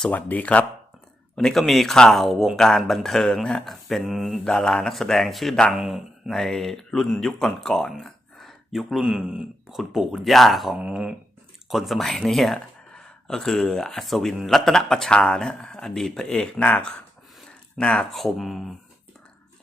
สวัสดีครับ วันนี้ก็มีข่าววงการบันเทิงนะฮะเป็นดารานักแสดงชื่อดังในรุ่นยุคก่อนๆยุครุ่นคุณปู่คุณย่าของคนสมัยนี้ก็คืออัศวินรัตนประชานะฮะอดีตพระเอกหน้าหน้าคม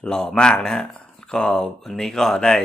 หล่อมากนะฮะก็วันนี้ก็ได้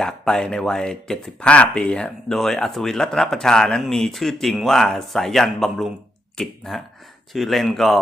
จากไปในวัย 75 ปีฮะโดยอัศวินรัตนประชานั้นมีชื่อจริงว่าสายยันบำรุง กิจนะฮะชื่อเล่นก็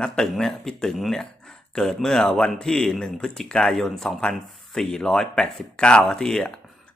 นัตึงเนี่ยพี่ตึงเนี่ยเกิดเมื่อวันที่ 1 พฤศจิกายน 2489 ที่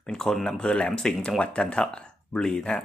เป็นคนอำเภอแหลมสิงห์จังหวัดจันทบุรีนะฮะ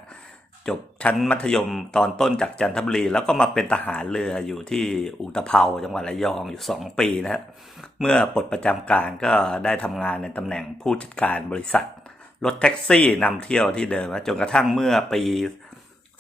จบชั้นมัธยมตอนต้นจากจันทบุรี แล้วก็มาเป็นทหารเรืออยู่ที่อุตภเปาจังหวัดระยองอยู่ 2 ปีนะฮะเมื่อปลดประจำการก็ได้ทำงานในตำแหน่งผู้จัดการบริษัท รถแท็กซี่นำเที่ยวที่เดิมนะจนกระทั่งเมื่อปี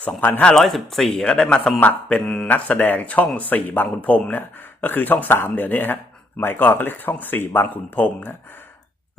2514 ก็ได้มาสมัครเป็นนักแสดงช่อง 4 บางขุนพรมนะก็คือช่อง 3 เดี๋ยวนี้ฮะสมัยก่อนเขาเรียกช่อง 4 บางขุนพรมนะ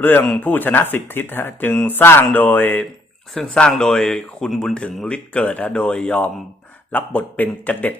เรื่องผู้ชนะสิทธิฮะจึงสร้างโดยซึ่งสร้างโดยคุณบุญถึงฤทธิ์เกิดนะโดยยอมรับบทเป็นจเด็ด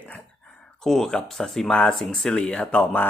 คู่กับสสิมาสิงสิริฮะต่อมา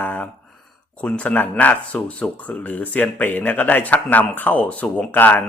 คุณสนั่นนาคสู่สุขหรือเซียนเป๋เนี่ยก็ได้ชักนำเข้าสู่วงการ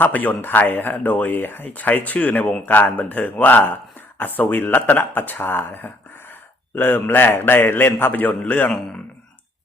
ภาพยนตร์ไทยฮะโดยให้ใช้ชื่อในวงการบันเทิงว่า อัศวินรัตนประชานะฮะเริ่มแรกได้เล่นภาพยนตร์เรื่อง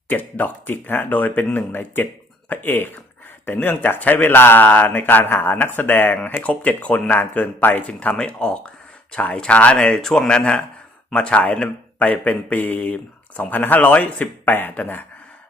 เจ็ดดอกจิกฮะโดยเป็นหนึ่งในเจ็ดพระเอก แต่เนื่องจากใช้เวลาในการหานักแสดงให้ครบเจ็ดคนนานเกินไป จึงทำให้ออกฉายช้าในช่วงนั้นฮะมาฉายไปเป็นปี 2518นะ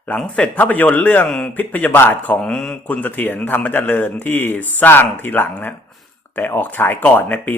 หลังเสร็จภาพยนตร์เรื่องพิษพยาบาทของคุณเสถียรธรรมเจริญที่สร้างทีหลังนะแต่ออกฉายก่อนในปี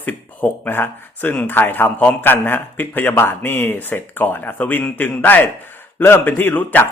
2516 นะฮะ ซึ่งถ่ายทำพร้อมกันนะฮะ พิษพยาบาทนี่เสร็จก่อน อัศวินจึงได้เริ่มเป็นที่รู้จัก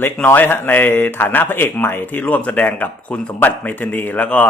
เล็กน้อยฮะในฐานะพระเอกใหม่ที่ร่วมแสดงกับคุณสมบัติเมธนี แล้วก็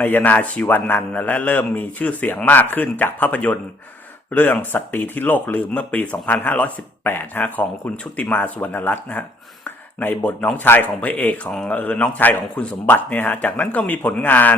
นายนาชีวันนันและเริ่มมีชื่อเสียงมากขึ้นจากภาพยนตร์ เรื่องสตรีที่โลกลืมเมื่อปี 2518ฮะของคุณชุติมาสุวรรณรัตน์นะฮะในบทน้องชายของพระเอกของเออน้องชายของคุณสมบัติเนี่ยฮะจากนั้นก็มีผลงาน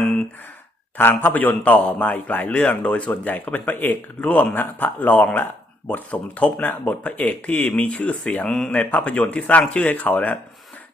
ทางภาพยนตร์ต่อมาอีกหลายเรื่อง โดยส่วนใหญ่ก็เป็นพระเอกร่วมนะพระรองและบทสมทบนะบทพระเอกที่มีชื่อเสียงในภาพยนตร์ที่สร้างชื่อให้เขานะ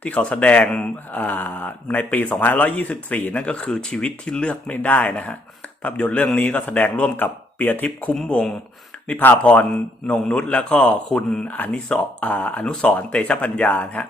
ที่เขาแสดงในปี 2524 นั่นก็คือชีวิตที่เลือกไม่ได้นะฮะภาพยนตร์เรื่องนี้ก็แสดงร่วมกับ เปียทิพย์คุ้มวง นิพาพรนงนุชแล้วก็คุณอนิสออนุสรเตชะปัญญานะฮะ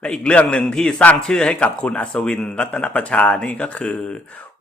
และอีกเรื่องหนึ่งที่สร้างชื่อให้กับคุณอัศวิน รัตนประชานี่ก็คือ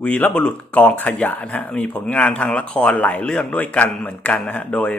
วีรบุรุษกองขยะนะฮะมีผลงานทางละครหลายเรื่องด้วยกันเหมือนกันนะฮะโดย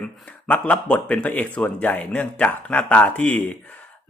มักรับบทเป็นพระเอกส่วนใหญ่ เนื่องจากหน้าตาที่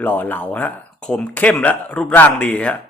หล่อเหลาฮะคมเข้มและรูปร่างดีฮะ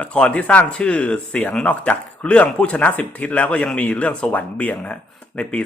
ละครที่สร้างชื่อเสียงนอกจากเรื่องผู้ชนะสิบทิศแล้วก็ยังมีเรื่องสวรรค์เบี่ยงนะฮะในปี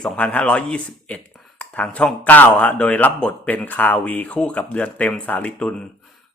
2521 ทางช่อง 9 ฮะ โดยรับบทเป็นคาวีคู่กับเดือนเต็มสาริตุล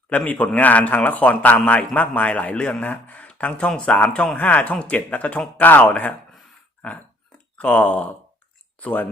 และมีผลงานทางละครตามมาอีกมากมายหลายเรื่องนะฮะทั้งช่อง 3 ช่อง 5 ช่อง 7 แล้วก็ช่อง 9 นะฮะอะก็ส่วน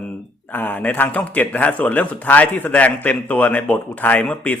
อ่าในทางช่อง 7 นะฮะ ส่วนเรื่องสุดท้ายที่แสดงเต็มตัวในบทอุทัยเมื่อปี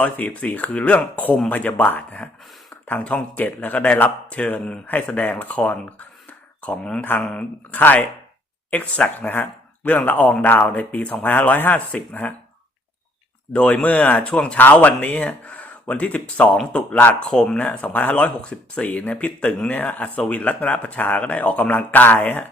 2544 คือเรื่องคมพยาบาทนะฮะ ทางช่อง7แล้วก็ได้รับเชิญให้แสดงละครของทางค่าย Exact นะฮะเรื่องละอองดาวในปี 2550 นะฮะโดยเมื่อช่วงเช้าวันนี้ วันที่ 12 ตุลาคมนะ2564 เนี่ยพี่ตึงเนี่ยอัศวินรัตนประชาก็ได้ออกกำลังกายฮะ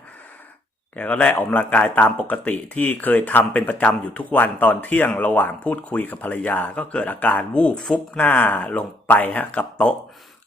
แกก็ได้ออกกำลังกายตามปกติที่เคยทำเป็นประจำอยู่ทุกวันตอนเที่ยงระหว่างพูดคุยกับภรรยา ก็เกิดอาการวูบฟุบหน้าลงไปฮะกับโต๊ะ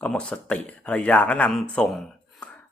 ก็หมดสติ ภรรยาก็นำส่ง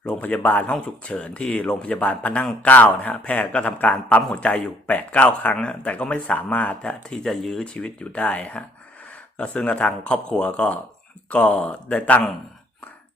โรงพยาบาลห้องฉุกเฉินที่โรงพยาบาลพระนั่งเก้านะฮะแพทย์ก็ทำการปั๊มหัวใจอยู่8 9ครั้งนะแต่ก็ไม่สามารถนะที่จะยื้อชีวิตอยู่ได้ฮะก็ซึ่งทางครอบครัวก็ก็ได้ตั้ง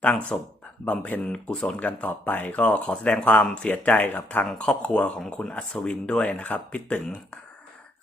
ตั้งศพบำเพ็ญกุศลกันต่อไป ก็ขอแสดงความเสียใจกับทางครอบครัวของคุณอัศวินด้วยนะครับพี่ตึง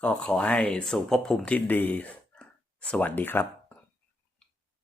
ก็ขอให้สู่ภพภูมิที่ดี สวัสดีครับ